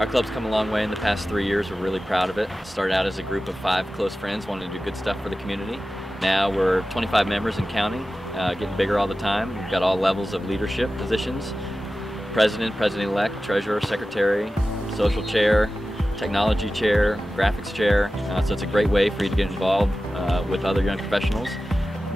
Our club's come a long way in the past three years. We're really proud of it. Started out as a group of five close friends wanting to do good stuff for the community. Now we're 25 members and counting, uh, getting bigger all the time. We've got all levels of leadership positions. President, President-elect, Treasurer, Secretary, Social Chair, Technology Chair, Graphics Chair. Uh, so it's a great way for you to get involved uh, with other young professionals.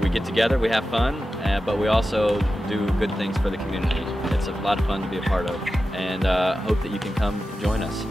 We get together, we have fun, uh, but we also do good things for the community. It's a lot of fun to be a part of and uh, hope that you can come join us.